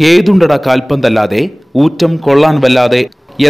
ഏതുണ്ടട കാൽപ്പന്തല്ലാതെ ഊറ്റം കൊള്ളാൻ വല്ലാതെ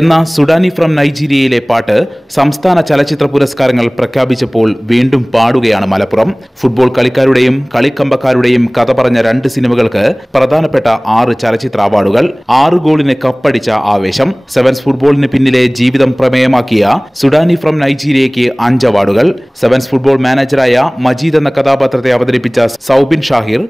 എന്ന സുഡാനി ഫ്രം നൈജീരിയയിലെ പാട്ട് സംസ്ഥാന ചലച്ചിത്ര പുരസ്കാരങ്ങൾ പ്രഖ്യാപിച്ചപ്പോൾ വീണ്ടും പാടുകയാണ് മലപ്പുറം. ഫുട്ബോൾ കളിക്കാരുടെയും കളിക്കമ്പക്കാരുടെയും കഥ പറഞ്ഞ രണ്ട് സിനിമകൾക്ക് പ്രധാനപ്പെട്ട ആറ് ചലച്ചിത്ര അവാർഡുകൾ ആറ് ഗോളിന് കപ്പടിച്ച ആവേശം സെവൻസ് ഫുട്ബോളിന് പിന്നിലെ ജീവിതം പ്രമേയമാക്കിയ സുഡാനി ഫ്രം നൈജീരിയയ്ക്ക് അഞ്ച് അവാർഡുകൾ സെവൻസ് ഫുട്ബോൾ മാനേജറായ മജീദ് എന്ന കഥാപാത്രത്തെ അവതരിപ്പിച്ച സൗബിൻ ഷാഹിർ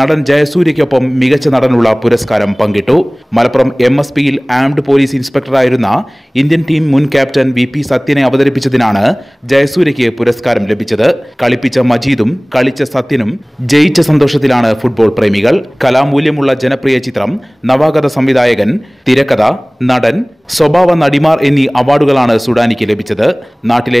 നടൻ ജയസൂര്യയ്ക്കൊപ്പം മികച്ച നടനുള്ള പുരസ്കാരം പങ്കിട്ടു. മലപ്പുറം എം എസ് പിയിൽ ആംഡ് പോലീസ് ഇൻസ്പെക്ടറായിരുന്ന ഇന്ത്യൻ ടീം മുൻ ക്യാപ്റ്റൻ വി പി സത്യനെ അവതരിപ്പിച്ചതിനാണ് ജയസൂര്യയ്ക്ക് പുരസ്കാരം ലഭിച്ചത്. കളിപ്പിച്ച മജീദും കളിച്ച സത്യനും ജയിച്ച സന്തോഷത്തിലാണ് ഫുട്ബോൾ പ്രേമികൾ. കലാമൂല്യമുള്ള ജനപ്രിയ ചിത്രം നവാഗത സംവിധായകൻ തിരക്കഥ നടൻ സ്വഭാവ നടിമാർ എന്നീ അവാർഡുകളാണ് സുഡാനിക്ക് ലഭിച്ചത്. നാട്ടിലെ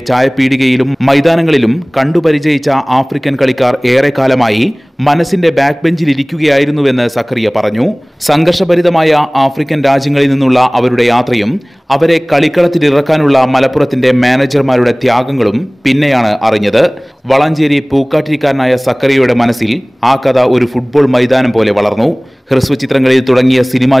ചായപ്പീടികയിലും മൈതാനങ്ങളിലും കണ്ടുപരിചയിച്ച ആഫ്രിക്കൻ കളിക്കാർ ഏറെക്കാലമായി മനസ്സിന്റെ ബാക്ക് ബെഞ്ചിലിരിക്കുകയായിരുന്നുവെന്ന് സക്കറിയ പറഞ്ഞു. സംഘർഷഭരിതമായ ആഫ്രിക്കൻ രാജ്യങ്ങളിൽ നിന്നുള്ള അവരുടെ യാത്രയും അവരെ കളിക്കളത്തിലിറക്കാനുള്ള മലപ്പുറത്തിന്റെ മാനേജർമാരുടെ ത്യാഗങ്ങളും പിന്നെയാണ് അറിഞ്ഞത്. വളാഞ്ചേരി പൂക്കാട്ടിരിക്കാരനായ സക്കറിയയുടെ മനസ്സിൽ ആ കഥ ഒരു ഫുട്ബോൾ മൈതാനം പോലെ വളർന്നു. ഹ്രസ്വചിത്രങ്ങളിൽ തുടങ്ങിയ സിനിമാ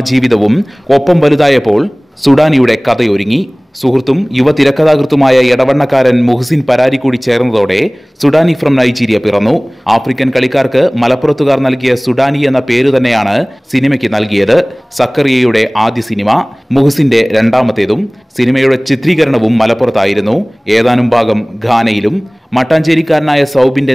ജീവിതവും ഒപ്പം വലുതായപ്പോൾ സുഡാനിയുടെ കഥയൊരുങ്ങി. സുഹൃത്തും യുവ തിരക്കഥാകൃത്തുമായ ഇടവണ്ണക്കാരൻ മുഹസിൻ കൂടി ചേർന്നതോടെ സുഡാനി ഫ്രം നൈജീരിയ പിറന്നു. ആഫ്രിക്കൻ കളിക്കാർക്ക് മലപ്പുറത്തുകാർ നൽകിയ സുഡാനി എന്ന പേര് തന്നെയാണ് സിനിമയ്ക്ക് നൽകിയത്. സക്കറിയയുടെ ആദ്യ സിനിമ മുഹസിന്റെ രണ്ടാമത്തേതും. സിനിമയുടെ ചിത്രീകരണവും മലപ്പുറത്തായിരുന്നു. ഏതാനും ഭാഗം ഘാനയിലും മട്ടാഞ്ചേരിക്കാരനായ സൗബിന്റെ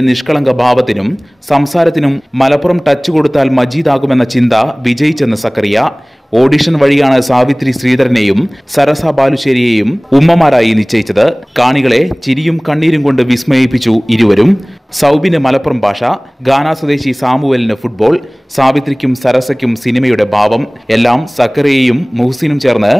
നിഷ്കളങ്ക ഭാവത്തിനും സംസാരത്തിനും മലപ്പുറം ടച്ച് കൊടുത്താൽ മജീദാകുമെന്ന ചിന്ത വിജയിച്ചെന്ന് സക്കറിയ. ഓഡിഷൻ വഴിയാണ് സാവിത്രി ശ്രീധരനെയും സരസ ബാലുശ്ശേരിയെയും ഉമ്മമാരായി നിശ്ചയിച്ചത്. കാണികളെ ചിരിയും കണ്ണീരും കൊണ്ട് വിസ്മയിപ്പിച്ചു ഇരുവരും. സൗബിന് മലപ്പുറം ഭാഷ ഗാന സ്വദേശി സാമുവലിന് ഫുട്ബോൾ സാവിത്രിക്കും സരസയ്ക്കും സിനിമയുടെ ഭാവം എല്ലാം സക്കറിയയും മുഹ്സിനും ചേർന്ന്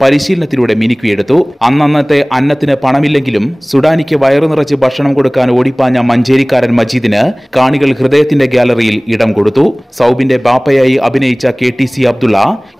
പരിശീലനത്തിലൂടെ മിനുക്കിയെടുത്തു അന്നന്നത്തെ അന്നത്തിന് പണമില്ലെങ്കിലും സുഡാനിക്ക് വയറു നിറച്ച് ഭക്ഷണം കൊടുക്കാൻ ഓടിപ്പാഞ്ഞ മഞ്ചേരിക്കാരൻ മജീദിന് കാണികൾ ഹൃദയത്തിന്റെ ഗാലറിയിൽ ഇടം കൊടുത്തു. സൗബിന്റെ ബാപ്പയായി അഭിനയിച്ച കെ ടി സി അബ്ദുള്ള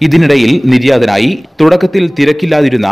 ഇതിനിടയിൽ നിര്യാതനായി. തുടക്കത്തിൽ തിരക്കില്ലാതിരുന്ന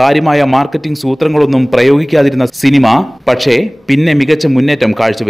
കാര്യമായ മാർക്കറ്റിംഗ് സൂത്രങ്ങളൊന്നും പ്രയോഗിക്കാതിരുന്ന സിനിമ പക്ഷേ പിന്നെ മികച്ച മുന്നേറ്റം കാഴ്ചവെച്ചു.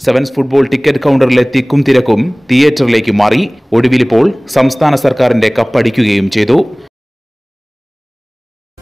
സെവൻസ് ഫുട്ബോൾ ടിക്കറ്റ് കൗണ്ടറിലെ തിക്കും തിരക്കും. തിയേറ്ററിലേക്ക് മാറി. ഒടുവിലിപ്പോൾ സംസ്ഥാന സർക്കാരിന്റെ കപ്പടിക്കുകയും ചെയ്തു.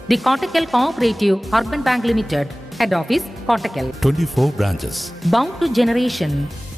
The Kottakkal Cooperative Urban bank limited head office Kottakkal 24 branches. Bound to generation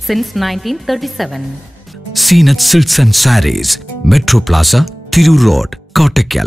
since 1937. Zeenath silks and sarees metro plaza Tirur road Kottakkal